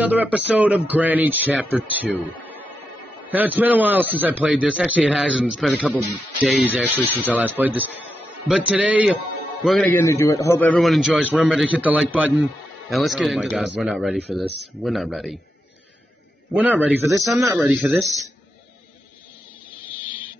another episode of Granny Chapter 2. Now, it's been a while since I played this. Actually, it hasn't. It's been a couple of days, actually, since I last played this. But today, we're going to get into it. Hope everyone enjoys. Remember to hit the like button. And let's get oh into my god, this. we're not ready for this. We're not ready. We're not ready for this. I'm not ready for this.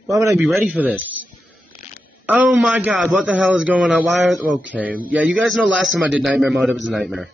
Why would I be ready for this? Oh my god, what the hell is going on? Why are... Okay. Yeah, you guys know last time I did Nightmare Mode, it was a nightmare.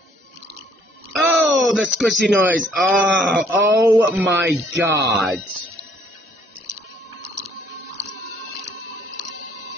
Oh, the squishy noise. Oh, oh my god.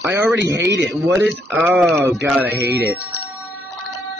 I already hate it. What is... Oh god, I hate it.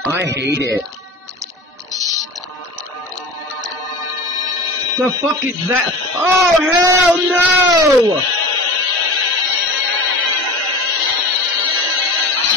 I hate it. The fuck is that? Oh, hell no!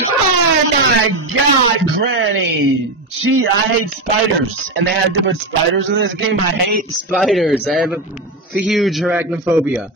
Oh my god, Granny! Gee, I hate spiders. And they have different spiders in this game. I hate spiders. I have a huge arachnophobia.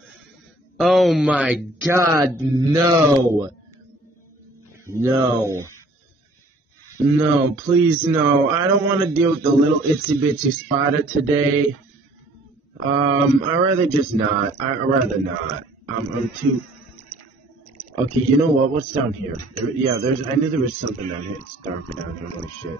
Oh my god, no. No. No, please no. I don't want to deal with the little itsy bitsy spider today. Um, I'd rather just not. I'd rather not. I'm, I'm too... Okay, you know what? What's down here? Yeah, there's. I knew there was something down here. It's darker down here. Holy shit.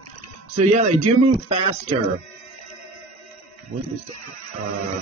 So yeah, they do move faster. What is? Uh.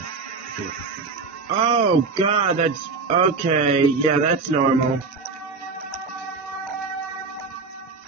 Oh God, that's okay. Yeah, that's normal.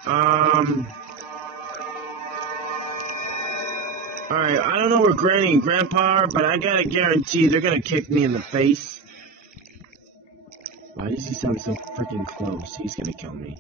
Um. Alright, I don't know where Granny and Grandpa are, but I gotta guarantee they're gonna kick me in the face. Why does he sound so freaking close? He's gonna kill me.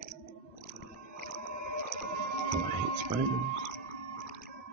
Oh, I hate spiders.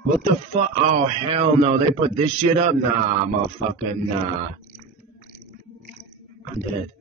What the fuck? Oh, hell no. They put this shit up? Nah, motherfucker, nah. I'm dead.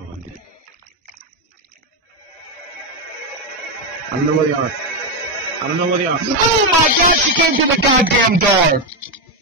Oh, I'm dead. I don't know where they are. I don't know where they are. Oh my god, she came through the goddamn door!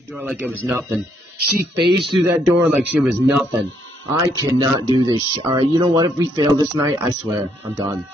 Door like it was nothing. She phased through that door like she was nothing. I cannot do this. Alright, you know what? If we fail this night, I swear, I'm done.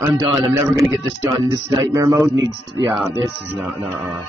I'm done. I'm never gonna get this done. This nightmare mode needs. To, Yeah, this is not. No. Uh.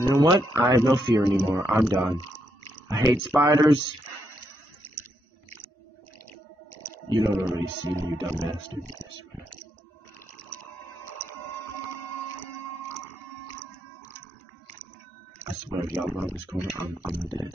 You know what? I have no fear anymore. I'm done. I hate spiders. You don't already see me, you dumb bastard. I swear. I swear, if y'all love this corner, I'm, I'm dead.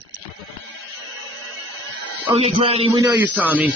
Oh, okay, Granny, we know you saw me.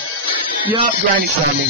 Yup, Granny saw me.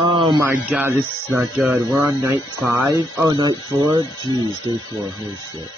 Oh my god, this is not good. We're on night five? Oh, night four? Jeez, day four. Holy shit.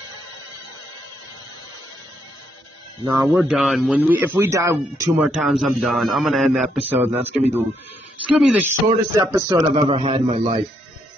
Nah, we're done. When we, if we die two more times, I'm done. I'm gonna end the episode, and that's gonna be the, it's gonna be the shortest episode I've ever had in my life.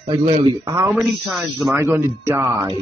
Like literally, how many times am I going to die?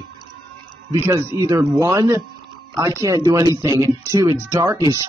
Because either one, I can't do anything, and two, it's darkish,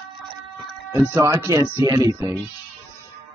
and so I can't see anything.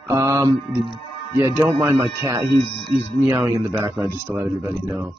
Um, yeah, don't mind my cat. He's he's meowing in the background just to let everybody know.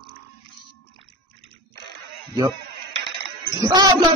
Yep. Oh,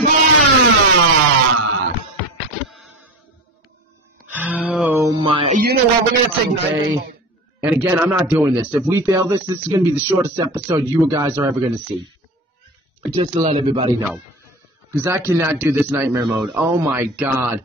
oh my! You know what? We're gonna take okay. And again, I'm not doing this. If we fail this, this is gonna be the shortest episode you guys are ever gonna see. Just to let everybody know. Because I cannot do this nightmare mode. Oh my god.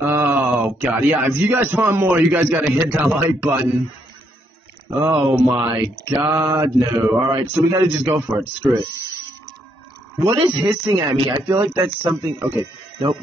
Oh god. Yeah, if you guys want more, you guys gotta hit that like button. Oh my god, no. Alright, so we gotta just go for it. Screw it. What is hissing at me? I feel like that's something... Okay, nope.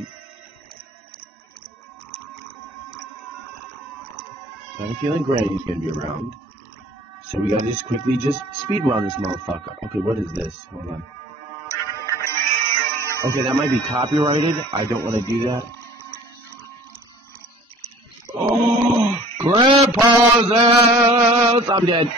I am feeling Granny's gonna be around. So we gotta just quickly just speed speedrun this motherfucker. Okay, what is this? Hold on. Okay, that might be copyrighted. I don't want to do that. Oh, Grandpa's ass! I'm dead.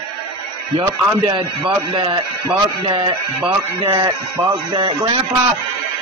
Yup, I'm dead. Fuck that. Fuck that. Fuck that. Fuck that. Grandpa,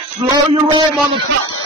slow your roll, motherfucker.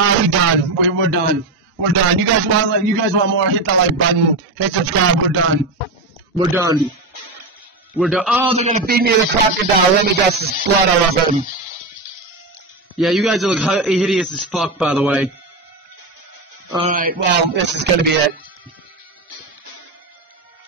Oh, we done. We, we're done. We're done. You guys want you guys want more? Hit the like button. Hit subscribe. We're done. We're done. We're done. Oh, they're gonna feed me the uh, crocodile. Let me guess, there's blood all over him. Yeah, you guys look hideous as fuck, by the way. Alright, well, this is gonna be it.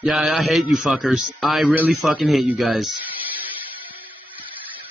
Yeah, I hate you fuckers. I really fucking hate you guys.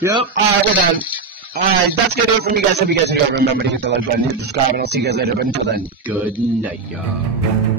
Yep. Alright, we're done. Alright, that's gonna do it for me, guys. Hope you guys enjoyed. Remember to hit the like button, hit the subscribe, and I'll see you guys later. But until then, Good night, y'all.